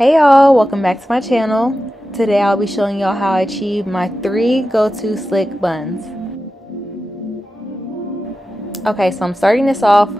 Hey y'all, welcome back to my channel. Today I'll be showing y'all how I achieve my three go-to slick buns. Okay, so I'm starting this off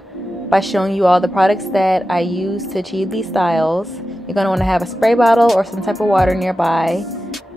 by showing you all the products that I use to achieve these styles. You're going to want to have a spray bottle or some type of water nearby.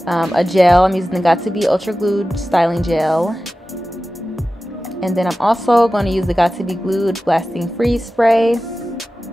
Um, a gel, I'm using the Got2b Ultra Glued Styling Gel. And then I'm also going to use the Got2b Glued Blasting Freeze Spray.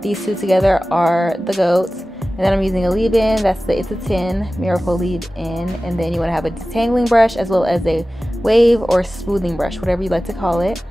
These two together are the goats. And then I'm using a leave-in, that's the It's a 10 Miracle leave-in. And then you want to have a detangling brush as well as a wave or smoothing brush, whatever you like to call it.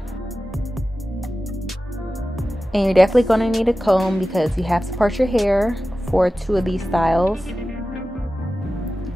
And you're definitely going to need a comb because you have to part your hair for two of these styles.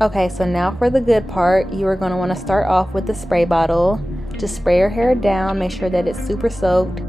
Okay, so now for the good part, you are going to want to start off with the spray bottle. Just spray your hair down, make sure that it's super soaked.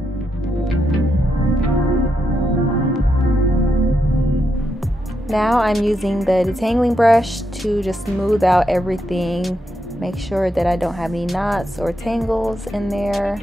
Now I'm using the detangling brush to just smooth out everything. Make sure that I don't have any knots or tangles in there.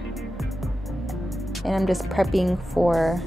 And I'm just prepping for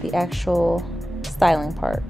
the actual styling part.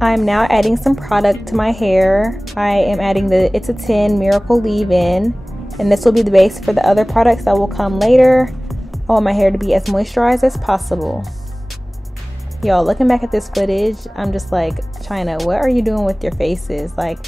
I'm now adding some product to my hair. I am adding the It's a 10 Miracle Leave-In and this will be the base for the other products that will come later. I want my hair to be as moisturized as possible. Y'all, looking back at this footage, I'm just like, Chynna, what are you doing with your faces? Like,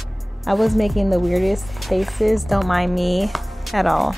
I was making the weirdest faces, don't mind me at all.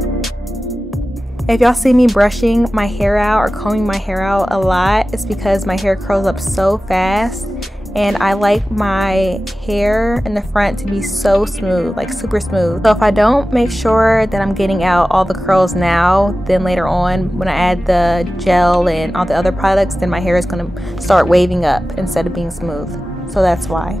If y'all see me brushing my hair out or combing my hair out a lot, it's because my hair curls up so fast and I like my hair in the front to be so smooth, like super smooth. So if I don't make sure that I'm getting out all the curls now, then later on when I add the gel and all the other products, then my hair is gonna start waving up instead of being smooth. So that's why.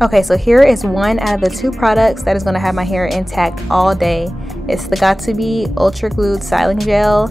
Okay, so here is one out of the two products that is gonna have my hair intact all day. It's the Got2b Ultra Glued Styling Gel,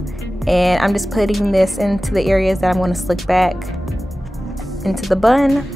and I'm just putting this into the areas that I'm gonna slick back into the bun.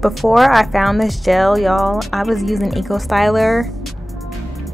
Before I found this gel, y'all, I was using Eco Styler.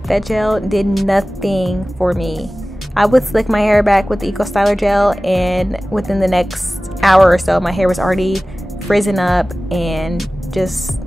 That gel did nothing for me. I would slick my hair back with the Eco Styler gel, and within the next hour or so, my hair was already frizzing up and just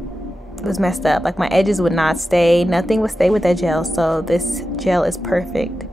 was messed up. Like my edges would not stay, nothing would stay with that gel. So, this gel is perfect.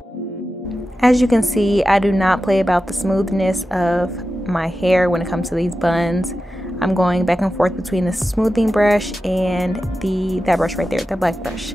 As you can see, I do not play about the smoothness of my hair when it comes to these buns. I'm going back and forth between the smoothing brush and the that brush right there, the black brush.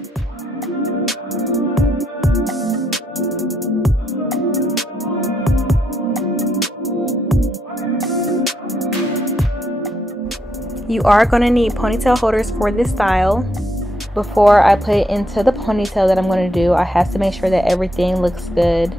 You are going to need ponytail holders for this style. Before I put it into the ponytail that I'm going to do, I have to make sure that everything looks good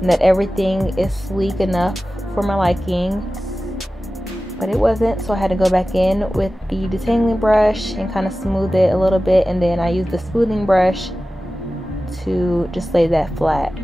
and that everything is sleek enough for my liking but it wasn't so I had to go back in with the detangling brush and kind of smooth it a little bit and then I used the smoothing brush to just lay that flat.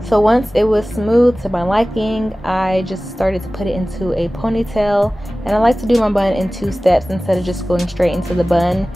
So once it was smooth to my liking I just started to put it into a ponytail and I like to do my bun in two steps instead of just going straight into the bun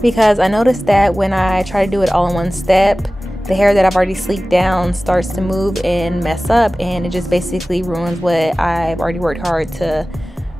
because I noticed that when I try to do it all in one step the hair that I've already sleeked down starts to move and mess up and it just basically ruins what I've already worked hard to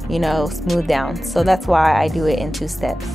you know smooth down. So that's why I do it in two steps.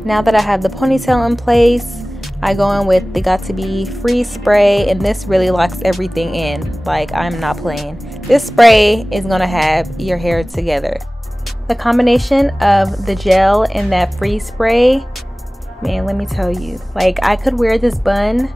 Now that I have the ponytail in place I go in with the Got2b freeze spray and this really locks everything in. Like I'm not playing. This spray is gonna have your hair together. The combination of the gel and that freeze spray man let me tell you. Like I could wear this bun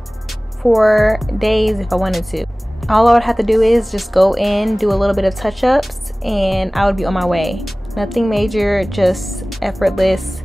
for days if I wanted to. All I would have to do is just go in, do a little bit of touch-ups, and I would be on my way. Nothing major, just effortless,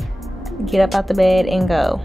get up out the bed and go.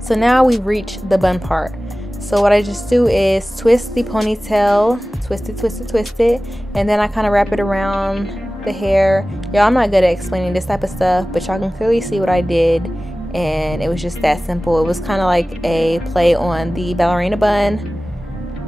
So now we've reached the bun part. So what I just do is twist the ponytail, twist it, twist it, twist it, and then I kind of wrap it around the hair. Y'all, I'm not good at explaining this type of stuff, but y'all can clearly see what I did and it was just that simple. It was kind of like a play on the ballerina bun,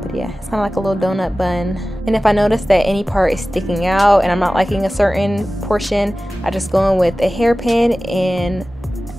but yeah it's kind of like a little donut bun and if I notice that any part is sticking out and I'm not liking a certain portion I just go in with a hairpin and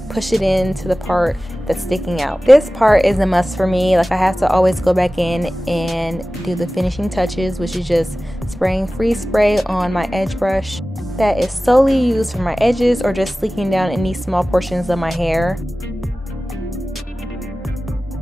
push it into the part that's sticking out. This part is a must for me. Like I have to always go back in and do the finishing touches, which is just spraying free spray on my edge brush that is solely used for my edges or just sleeking down any small portions of my hair.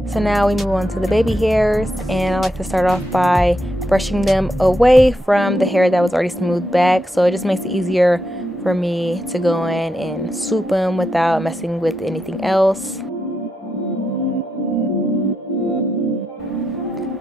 So now we move on to the baby hairs and I like to start off by brushing them away from the hair that was already smoothed back so it just makes it easier for me to go in and swoop them without messing with anything else.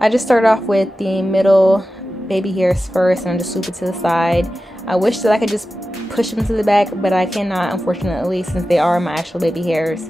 I just start off with the middle baby hairs first and I just swoop it to the side. I wish that I could just push them to the back, but I cannot, unfortunately, since they are my actual baby hairs.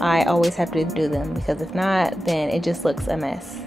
I always have to do them because if not, then it just looks a mess.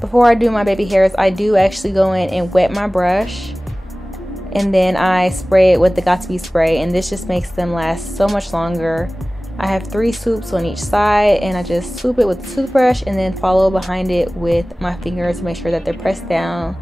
Before I do my baby hairs, I do actually go in and wet my brush and then I spray it with the Got2b spray and this just makes them last so much longer. I have three swoops on each side and I just swoop it with the toothbrush and then follow behind it with my fingers to make sure that they're pressed down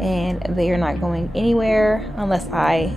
and they are not going anywhere unless I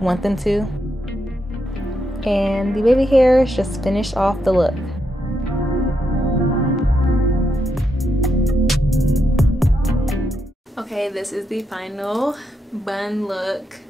want them to. And the baby hairs just finish off the look. Okay, this is the final bun look.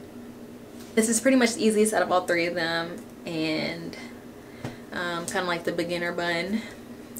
This is pretty much the easiest out of all three of them and um, kind of like the beginner bun.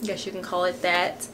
I guess you can call it that.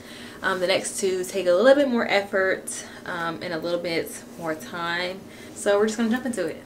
Um, the next two take a little bit more effort um, and a little bit more time. So we're just to jump into it.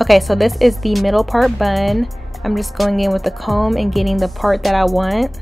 Okay, so this is the middle part bun. I'm just going in with the comb and getting the part that I want.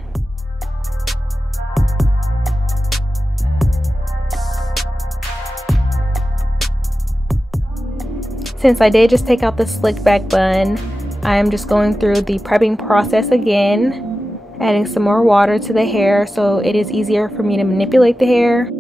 Since I did just take out the slick back bun, I'm just going through the prepping process again, adding some more water to the hair so it is easier for me to manipulate the hair.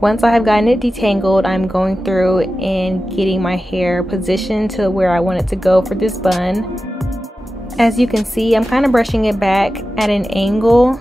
Once I have gotten it detangled, I'm going through and getting my hair positioned to where I want it to go for this bun. As you can see, I'm kind of brushing it back at an angle.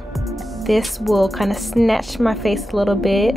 This will kind of snatch my face a little bit.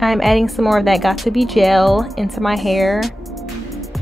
I'm adding some more of that Got2b gel into my hair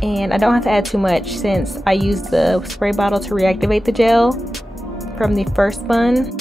and I don't have to add too much since I used the spray bottle to reactivate the gel from the first bun.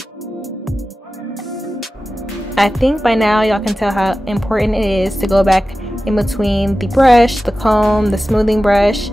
I think by now y'all can tell how important it is to go back in between the brush, the comb, the smoothing brush.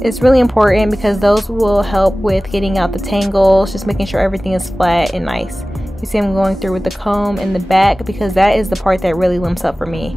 It's really important because those will help with getting out the tangles, just making sure everything is flat and nice. You see I'm going through with the comb in the back because that is the part that really limps up for me.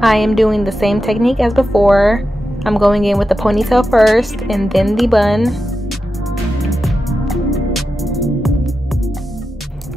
I am doing the same technique as before. I'm going in with the ponytail first and then the bun.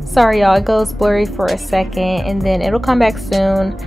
Sorry y'all, it goes blurry for a second and then it'll come back soon.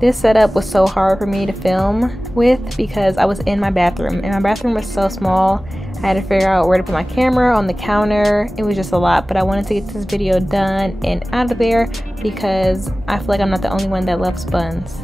This setup was so hard for me to film with because I was in my bathroom and my bathroom was so small. I had to figure out where to put my camera on the counter. It was just a lot, but I wanted to get this video done and out of there because I feel like I'm not the only one that loves buns.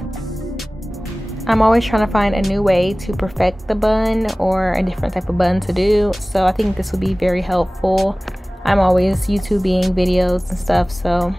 I'm always trying to find a new way to perfect the bun or a different type of bun to do. So I think this will be very helpful. I'm always YouTubing videos and stuff, so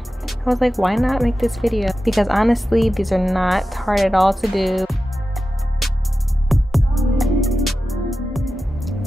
I was like, why not make this video? Because honestly, these are not hard at all to do.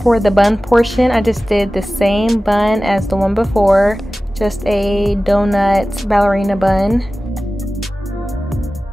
For the bun portion, I just did the same bun as the one before, just a donut ballerina bun.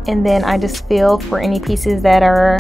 And then I just feel for any pieces that are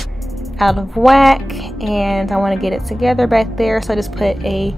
out of whack and I want to get it together back there. So I just put a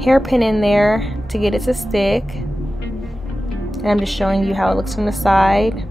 hairpin in there to get it to stick. And I'm just showing you how it looks from the side.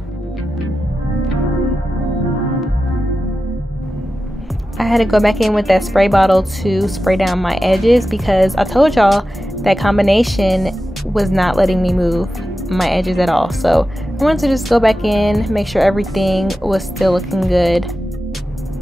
I had to go back in with that spray bottle to spray down my edges because I told y'all that combination was not letting me move my edges at all. So I wanted to just go back in, make sure everything was still looking good.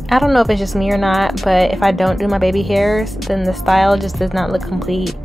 I don't know if it's just me or not, but if I don't do my baby hairs, then the style just does not look complete.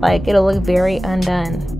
Like it'll look very undone.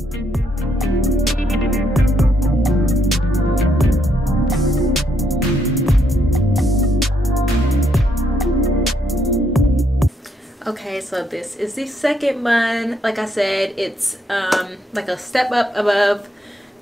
So this is the second bun. Like I said, it's um, like a step up above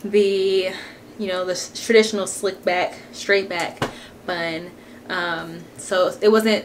the, you know, the traditional slick back, straight back bun. Um, so it wasn't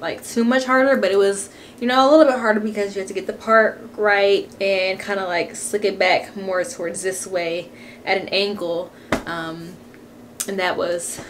like too much harder, but it was, you know, a little bit harder because you have to get the part right and kind of like slick it back more towards this way at an angle. Um, and that was,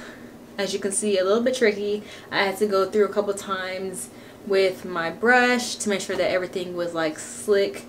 as you can see, a little bit tricky. I had to go through a couple times with my brush to make sure that everything was like slick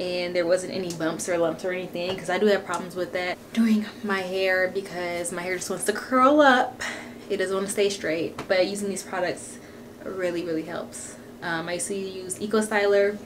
and there wasn't any bumps or lumps or anything because I do have problems with that. Doing my hair because my hair just wants to curl up. It doesn't want to stay straight but using these products really really helps. Um, I used to use Eco Styler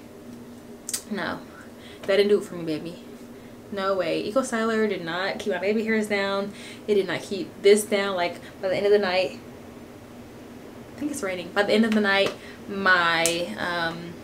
no that didn't do it for me baby. No way. Eco Styler did not keep my baby hairs down. It did not keep this down. Like by the end of the night I think it's raining. By the end of the night my um,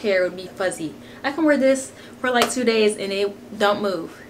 hair would be fuzzy. I can wear this for like two days and it don't move.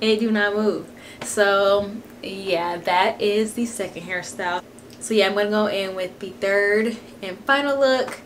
It do not move. So yeah, that is the second hairstyle. So yeah, I'm going to go in with the third and final look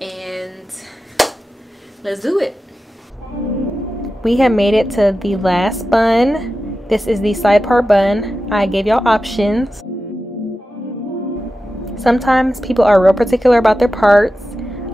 and let's do it. We have made it to the last bun. This is the side part bun. I gave y'all options. Sometimes people are real particular about their parts.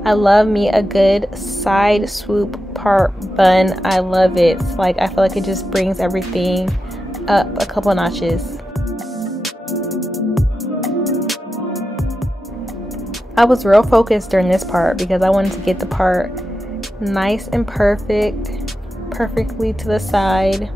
I love me a good side swoop part bun. I love it. Like I feel like it just brings everything up a couple notches. I was real focused during this part because I wanted to get the part nice and perfect, perfectly to the side.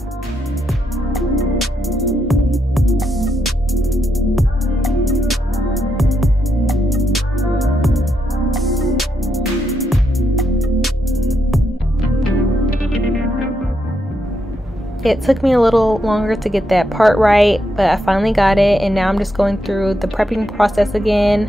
It took me a little longer to get that part right, but I finally got it and now I'm just going through the prepping process again,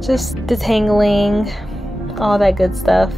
just detangling, all that good stuff.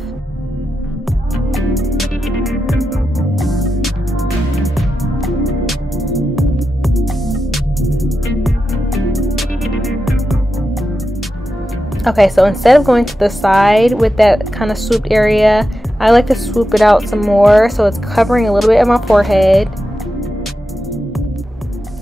Okay, so instead of going to the side with that kind of swooped area, I like to swoop it out some more so it's covering a little bit of my forehead.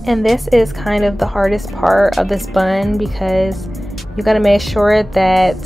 And this is kind of the hardest part of this bun because you got to make sure that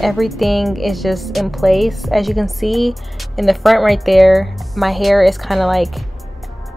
everything is just in place. As you can see in the front right there, my hair is kind of like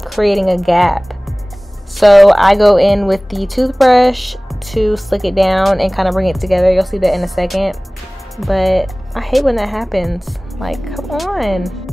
creating a gap. So I go in with the toothbrush to slick it down and kind of bring it together. You'll see that in a second. But I hate when that happens. Like, come on.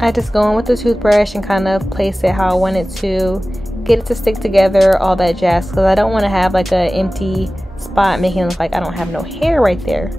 I just go in with the toothbrush and kind of place it how I want it to. Get it to stick together, all that jazz. Because I don't want to have like an empty spot making it look like I don't have no hair right there.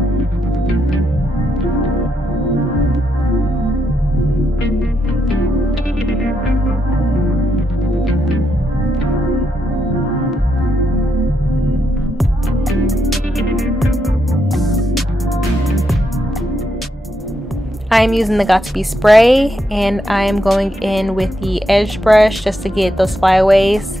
I am using the Got2b spray and I am going in with the edge brush just to get those flyaways.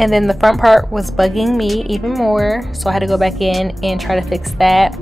And then the front part was bugging me even more, so I had to go back in and try to fix that.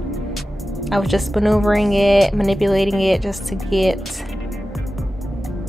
I was just maneuvering it, manipulating it just to get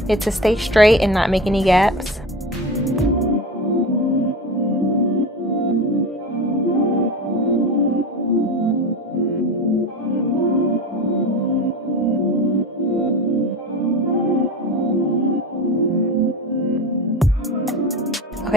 it to stay straight and not make any gaps.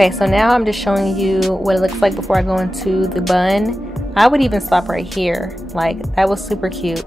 Okay, so now I'm just showing you what it looks like before I go into the bun. I would even stop right here. Like, that was super cute.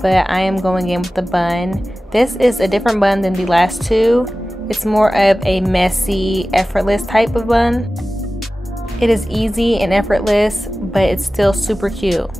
But I am going in with the bun. This is a different bun than the last two. It's more of a messy, effortless type of bun. It is easy and effortless, but it's still super cute.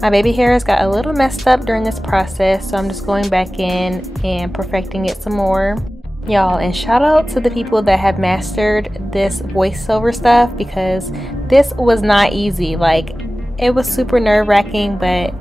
My baby hairs got a little messed up during this process, so I'm just going back in and perfecting it some more. Y'all, and shout out to the people that have mastered this voiceover stuff because this was not easy. Like, it was super nerve wracking, but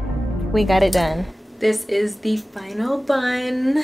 we got it done. This is the final bun.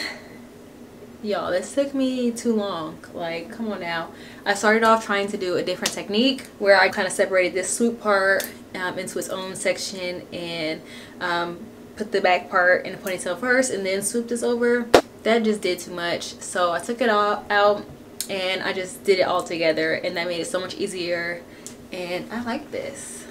Y'all, this took me too long. Like, come on now. I started off trying to do a different technique where I kind of separated this swoop part um, into its own section and um, put the back part in a ponytail first and then swooped this over that just did too much. So I took it all out and I just did it all together and that made it so much easier. And I like this.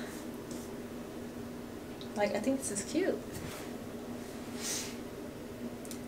Like I think this is cute.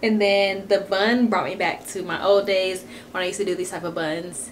And then the bun brought me back to my old days when I used to do these type of buns.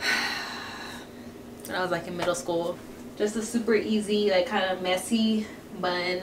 When I was like in middle school. Just a super easy like kind of messy bun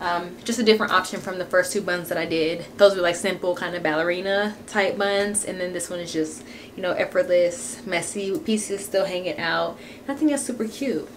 um, just a different option from the first two buns that I did. Those were like simple kind of ballerina type buns. And then this one is just, you know, effortless, messy, pieces still hanging out. And I think that's super cute.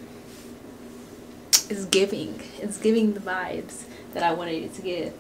It's giving. It's giving the vibes that I wanted it to give.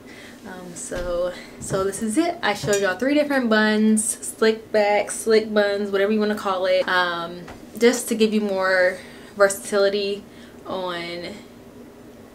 Um, so, so this is it. I showed y'all three different buns, slick back, slick buns, whatever you want to call it. Um, just to give you more versatility on,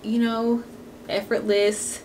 you know, effortless.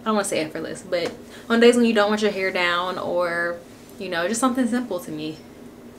I don't want to say effortless but on days when you don't want your hair down or you know just something simple to me.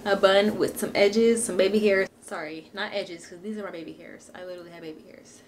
A bun with some edges some baby hairs. Sorry not edges because these are my baby hairs. I literally have baby hairs.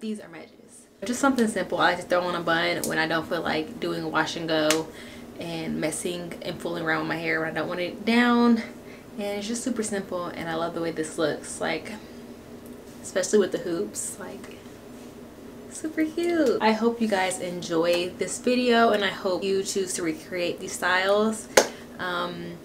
These are my edges. Just something simple. I like to throw on a bun when I don't feel like doing a wash and go and messing and fooling around with my hair when I don't want it down. And it's just super simple and I love the way this looks like especially with the hoops like super cute. I hope you guys enjoy this video and i hope you choose to recreate these styles. Um,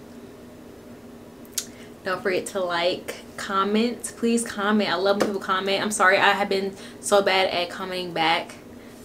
don't forget to like comment. Please comment. I love when people comment. I'm sorry i have been so bad at commenting back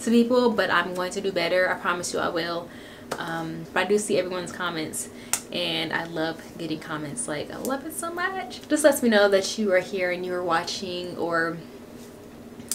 to people but i'm going to do better. I promise you i will. Um, but i do see everyone's comments and I love getting comments like I love it so much. Just lets me know that you are here and you are watching or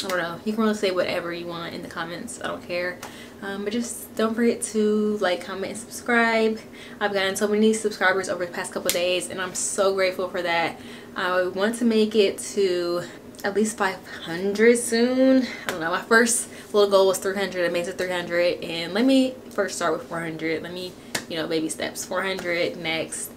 I don't know. You can really say whatever you want in the comments. I don't care. Um, but just don't forget to like, comment, and subscribe. I've gotten so many subscribers over the past couple days and I'm so grateful for that. I want to make it to at least 500 soon. I don't know. My first little goal was 300. I made it 300 and let me first start with 400. Let me, you know, baby steps. 400 next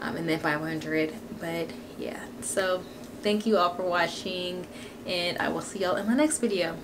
um, and then 500. But yeah, so thank you all for watching and I will see y'all in my next video.